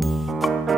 Música